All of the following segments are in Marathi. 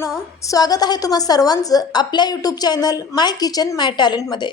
मित्रांनो स्वागत आहे तुम्हा सर्वांचं आपल्या YouTube channel my kitchen my टॅलेंटमध्ये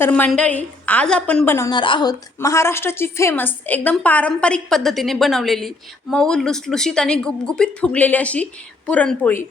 तर मंडळी आज आपण बनवणार आहोत महाराष्ट्राची फेमस एकदम पारंपरिक पद्धतीने बनवलेली मऊ लुसलुशीत आणि गुपगुपीत फुगलेली अशी पुरणपोळी.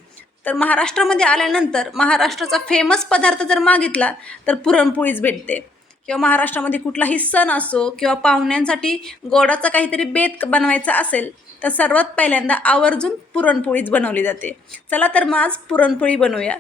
तर महाराष्ट्रामध्ये आल्यानंतर महाराष्ट्राचा फेमस पदार्थ जर मागितला तर पुरणपोळीच भेटते. किंवा महाराष्ट्रामध्ये कुठलाही सण असो किंवा पाहुण्यांसाठी गोडाचा काहीतरी बेत बनवायचा असेल तर सर्वात पहिल्यांदा आवर्जून पुरणपोळीच बनवली जाते. चला तर मग आज पुरणपोळी बनवूया.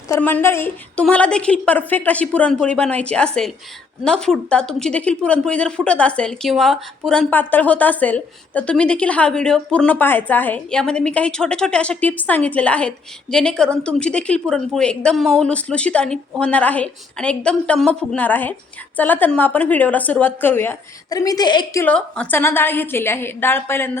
तर मंडळी तुम्हाला देखील परफेक्ट अशी पुरणपोळी बनवायची असेल. न फुटता तुमची देखील पुरणपोळी जर फुटत असेल किंवा पुरण पातळ होत असेल तर तुम्ही देखील हा व्हिडिओ पूर्ण पाहायचा आहे. यामध्ये मी काही छोट्या छोट्या अशा टिप्स सांगितलेल्या आहेत जेणेकरून तुमची देखील पुरणपोळी एकदम मऊ लुसलुशीत आणि होणार आहे आणि एकदम टम्म फुगणार आहे. चला तर मग आपण व्हिडिओला सुरुवात करूया. तर मी इथे एक किलो चणा डाळ घेतलेली आहे. डाळ पहिल्यांदा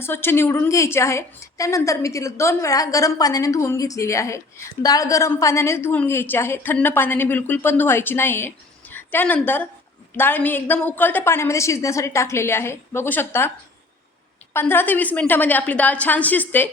स्वच्छ निवडून घ्यायची आहे. त्यानंतर मी तिला दोन वेळा गरम पाण्याने धुवून घेतलेली आहे. डाळ गरम पाण्याने धुवून धुवून घ्यायची आहे. थंड पाण्याने बिलकुल पण धुवायची नाही आहे त्यानंतर डाळ मी एकदम उकळत्या पाण्यामध्ये शिजण्यासाठी टाकलेली आहे. बघू शकता. पंधरा ते वीस मिनटामध्ये आपली डाळ छान शिजते.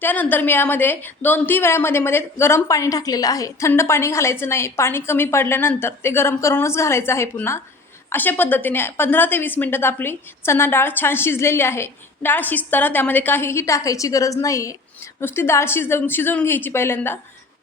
त्यानंतर मी यामध्ये दोन तीन वेळामध्ये मध्ये गरम पाणी टाकलेलं आहे. थंड पाणी घालायचं नाही. पाणी कमी पडल्यानंतर ते गरम करूनच घालायचं आहे पुन्हा. अशा पद्धतीने पंधरा ते वीस मिनटात आपली चणा डाळ छान शिजलेली आहे. डाळ शिजताना त्यामध्ये काहीही टाकायची गरज नाही आहे नुसती डाळ शिजवून शिजवून घ्यायची पहिल्यांदा.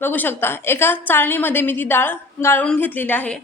बघू शकता. एका चाळणीमध्ये मी ती डाळ गाळून घेतलेली आहे.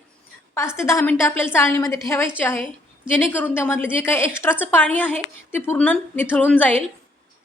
पाच ते दहा मिनटं आपल्याला चाळणीमध्ये ठेवायची आहे. जेणेकरून त्यामधलं जे काही एक्स्ट्राचं पाणी आहे ते पूर्ण निथळून जाईल.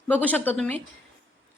बघू शकता तुम्ही.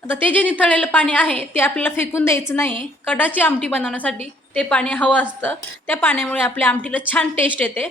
आता ते जे निथळलेलं पाणी आहे ते आपल्याला फेकून द्यायचं नाही आहे कडाची आमटी बनवण्यासाठी ते पाणी हवं असतं. त्या पाण्यामुळे आपल्या आमटीला छान टेस्ट येते.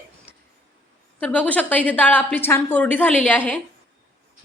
तर बघू शकता इथे डाळ आपली छान कोरडी झालेली आहे.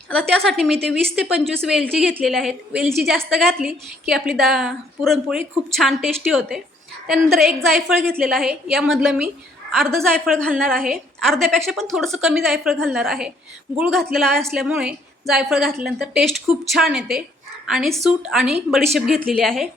आता त्यासाठी मी ते वीस ते पंचवीस वेलची घेतलेल्या आहेत. वेलची जास्त घातली की आपली दा पुरणपोळी खूप छान टेस्टी होते. त्यानंतर एक जायफळ घेतलेलं आहे. यामधलं मी अर्धं जायफळ घालणार आहे. अर्ध्यापेक्षा पण थोडंसं कमी जायफळ घालणार आहे. गूळ घातलेला असल्यामुळे जायफळ घातल्यानंतर टेस्ट खूप छान येते आणि सूट आणि बडीशेप घेतलेली आहे.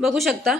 बघू शकता.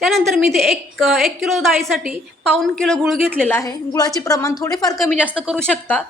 त्यानंतर मी ते एक एक किलो डाळीसाठी पाऊण किलो गुळ घेतलेला आहे. गुळाचे प्रमाण थोडेफार कमी जास्त करू शकता.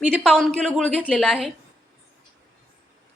मी ते पाऊन किलो गूळ घेतलेला आहे.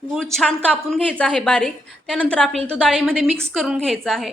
गूळ छान कापून घ्यायचा आहे बारीक. त्यानंतर आपल्याला तो डाळीमध्ये मिक्स करून घ्यायचा आहे.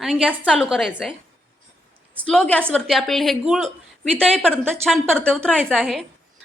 आणि गॅस चालू करायचा आहे स्लो गॅसवरती आपल्याला हे गूळ वितळेपर्यंत छान परतवत राहायचं आहे.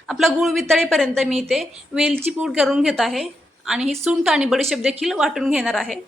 आपला गूळ वितळेपर्यंत मी इथे वेलची पूड करून घेत आहे. आणि ही सुंट आणि बडीशेप देखील वाटून घेणार आहे.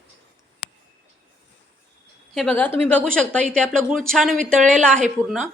हे बघा तुम्ही बघू शकता इथे आपला गूळ छान वितळलेला आहे पूर्ण.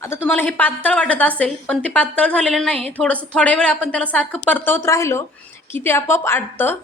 आता तुम्हाला हे पातळ वाटत असेल पण ते पातळ झालेलं नाही. थोडंसं थोड्या वेळ आपण त्याला सारखं परतवत राहिलो की ते आपोआप आटतं.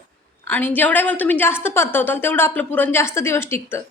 आणि जेवढ्या वेळ तुम्ही जास्त परतवताल तेवढं आपलं पुरण जास्त दिवस टिकतं.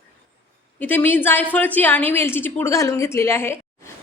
इथे मी जायफळची आणि वेलचीची पूड घालून घेतलेली आहे.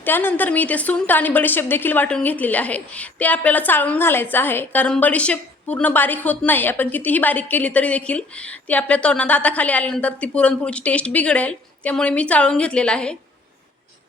त्यानंतर मी इथे सुंठ आणि बडीशेप देखील वाटून घेतलेले आहे. ते आपल्याला चाळून घालायचं आहे कारण बडीशेप पूर्ण बारीक होत नाही. आपण कितीही बारीक केली तरी देखील ती आपल्या तोंडात दाताखाली आल्यानंतर ती पुरणपोळीची टेस्ट बिघडेल. त्यामुळे मी चाळून घेतलेलं आहे.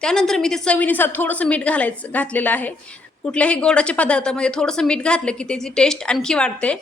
त्यानंतर मी ते चवीनुसार थोडंसं मीठ घालायचं घातलेलं आहे. कुठल्याही गोडाच्या पदार्थामध्ये थोडंसं मीठ घातलं की त्याची टेस्ट आणखी वाढते.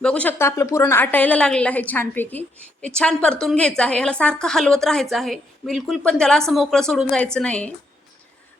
बघू शकता आपलं पुरण आटायला लागलेलं आहे छानपैकी. हे छान परतून घ्यायचं आहे. ह्याला सारखं हलवत राहायचं आहे. बिलकुल पण त्याला असं मोकळं सोडून जायचं नाही.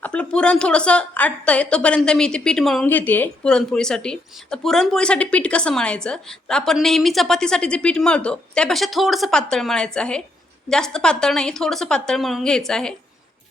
आपलं पुरण थोडंसं आटतं आहे तोपर्यंत मी इथे पीठ मळून घेते पुरणपोळीसाठी. तर पुरणपोळीसाठी पीठ कसं मळायचं? तर आपण नेहमी चपातीसाठी जे पीठ मळतो त्यापेक्षा थोडंसं पातळ मळायचं आहे. जास्त पातळ नाही थोडंसं पातळ मळून घ्यायचं आहे.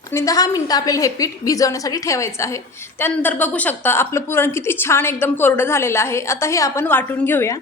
आणि दहा मिनटं आपल्याला हे पीठ भिजवण्यासाठी ठेवायचं आहे. त्यानंतर बघू शकता आपलं पुरण किती छान एकदम कोरडं झालेलं आहे. आता हे आपण वाटून घेऊया.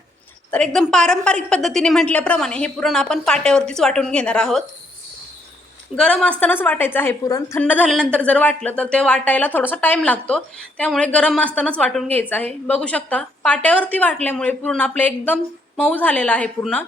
तर एकदम पारंपरिक पद्धतीने म्हटल्याप्रमाणे हे पुरण आपण पाट्यावरतीच वाटून घेणार आहोत. गरम असतानाच वाटायचं आहे पुरण. थंड झाल्यानंतर जर वाटलं तर ते वाटायला थोडासा टाईम लागतो. त्यामुळे गरम असतानाच वाटून घ्यायचं आहे. बघू शकता पाट्यावरती वाटल्यामुळे पुरण आपलं एकदम मऊ झालेलं आहे पूर्ण.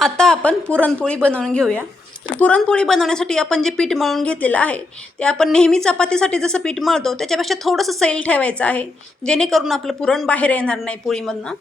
आता आपण पुरणपोळी बनवून घेऊया. तर पुरणपोळी बनवण्यासाठी आपण जे पीठ मळून घेतलेलं आहे ते आपण नेहमी चपातीसाठी जसं पीठ मळतो त्याच्यापेक्षा थोडंसं सैल ठेवायचं आहे जेणेकरून आपलं पुरण बाहेर येणार नाही पोळीमधनं.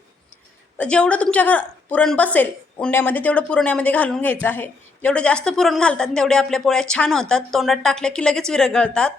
तर जेवढं तुमच्या घर पुरण बसेल उंड्यामध्ये तेवढं पुरण्यामध्ये घालून घ्यायचं आहे. जेवढं जास्त पुरण घालतात तेवढे आपल्या पोळ्या छान होतात तोंडात टाकल्या की लगेच विरघळतात.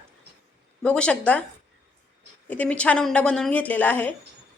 बघू शकता. इथे मी छान उंडा बनवून घेतलेला आहे.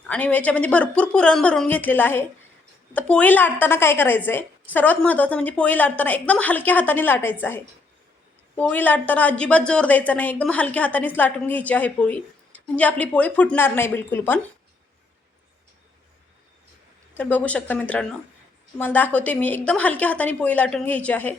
आणि याच्यामध्ये भरपूर पुरण भरून घेतलेलं आहे. तर पोळी लाटताना काय करायचं आहे सर्वात महत्त्वाचं म्हणजे पोळी लाटताना एकदम हलक्या हाताने लाटायचं आहे. पोळी लाटताना अजिबात जोर द्यायचा नाही. एकदम हलक्या हातानेच लाटून घ्यायची आहे पोळी. म्हणजे आपली पोळी फुटणार नाही बिलकुल पण. तर बघू शकता मित्रांनो तुम्हाला दाखवते मी. एकदम हलक्या हाताने पोळी लाटून घ्यायची आहे.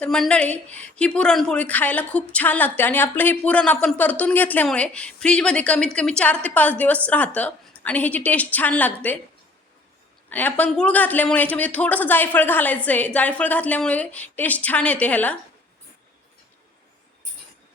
तर मंडळी ही पुरणपोळी खायला खूप छान लागते आणि आपलं हे पुरण आपण परतून घेतल्यामुळे फ्रीजमध्ये कमीत कमी चार ते पाच दिवस राहतं आणि ह्याची टेस्ट छान लागते. आणि आपण गूळ घातल्यामुळे याच्यामध्ये थोडंसं जायफळ घालायचं आहे जायफळ घातल्यामुळे टेस्ट छान येते ह्याला.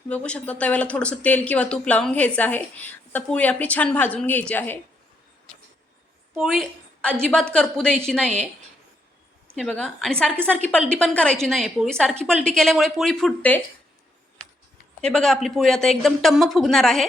बघू शकता तव्याला थोडंसं तेल किंवा तूप लावून घ्यायचं आहे. आता पोळी आपली छान भाजून घ्यायची आहे. पोळी अजिबात करपू द्यायची नाही आहे हे बघा. आणि सारखी सारखी पलटी पण करायची नाही आहे पोळी. सारखी पलटी केल्यामुळे पोळी फुटते. हे बघा आपली पोळी आता एकदम टम्म फुगणार आहे.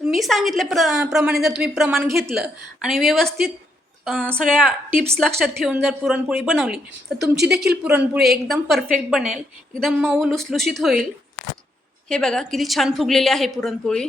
मी सांगितल्या प्र प्रमाणे जर तुम्ही प्रमाण घेतलं आणि व्यवस्थित सगळ्या टिप्स लक्षात ठेवून जर पुरणपोळी बनवली तर तुमची देखील पुरणपोळी एकदम परफेक्ट बनेल एकदम मऊ लुसलुशीत होईल. हे बघा किती छान फुगलेली आहे पुरणपोळी.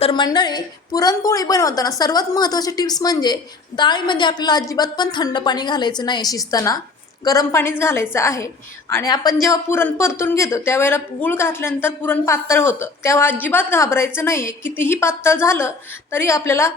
तर मंडळी पुरणपोळी बनवताना सर्वात महत्त्वाचे टिप्स म्हणजे डाळीमध्ये आपल्याला अजिबात पण थंड पाणी घालायचं नाही शिजताना. गरम पाणीच घालायचं आहे. आणि आपण जेव्हा पुरण परतून घेतो त्यावेळेला गूळ घातल्यानंतर पुरण पातळ होतं. तेव्हा अजिबात घाबरायचं नाही आहे कितीही पातळ झालं तरी आपल्याला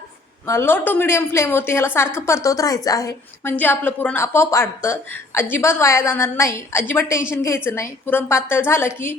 लो टू मिडियम फ्लेमवरती ह्याला सारखं परतवत राहायचं आहे. म्हणजे आपलं पुरण आपोआप आटतं. अजिबात वाया जाणार नाही. अजिबात टेन्शन घ्यायचं नाही. पुरण पातळ झालं की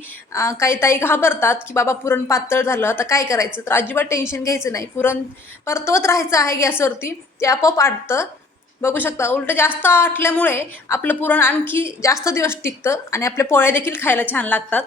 काही ताई घाबरतात की बाबा पुरण पातळ झालं आता काय करायचं? तर अजिबात टेन्शन घ्यायचं नाही. पुरण परतवत राहायचं आहे गॅसवरती. ते आपोआप आटतं. बघू शकता. उलटं जास्त आटल्यामुळे आपलं पुरण आणखी जास्त दिवस टिकतं आणि आपल्या पोळ्या देखील खायला छान लागतात.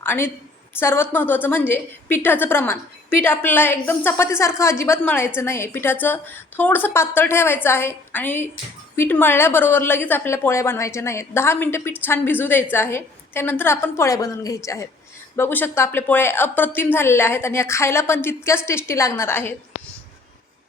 आणि सर्वात महत्त्वाचं म्हणजे पिठाचं प्रमाण. पीठ आपल्याला एकदम चपातीसारखं अजिबात मळायचं नाही आहे पिठाचं थोडंसं पातळ ठेवायचं आहे आणि पीठ मळल्याबरोबर लगेच आपल्याला पोळ्या बनवायच्या नाही आहेत दहा मिनटं पीठ छान भिजू द्यायचं आहे. त्यानंतर आपण पोळ्या बनवून घ्यायच्या आहेत. बघू शकता आपले पोळ्या अप्रतिम झालेल्या आहेत आणि या खायला पण तितक्याच टेस्टी लागणार आहेत.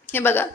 हे बघा.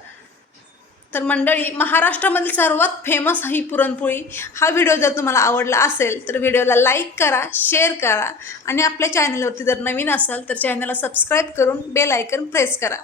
तर मंडळी महाराष्ट्रामधील सर्वात फेमस ही पुरणपोळी हा व्हिडिओ जर तुम्हाला आवडला असेल तर व्हिडिओला लाईक करा शेअर करा आणि आपल्या चॅनलवरती जर नवीन असाल तर चॅनलला सबस्क्राईब करून बेल आयकन प्रेस करा.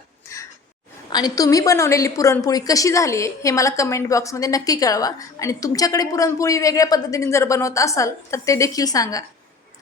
आणि तुम्ही बनवलेली पुरणपोळी कशी झाली आहे हे मला कमेंट बॉक्समध्ये नक्की कळवा. आणि तुमच्याकडे पुरणपोळी वेगळ्या पद्धतीने जर बनवत असाल तर ते देखील सांगा.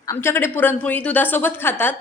आमच्याकडे पुरणपोळी दुधासोबत खातात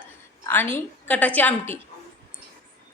आणि कटाची आमटी.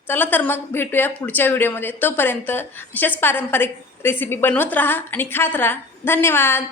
चला तर मग भेटूया पुढच्या व्हिडिओमध्ये. तोपर्यंत अशाच पारंपरिक रेसिपी बनवत राहा आणि खात राहा. धन्यवाद.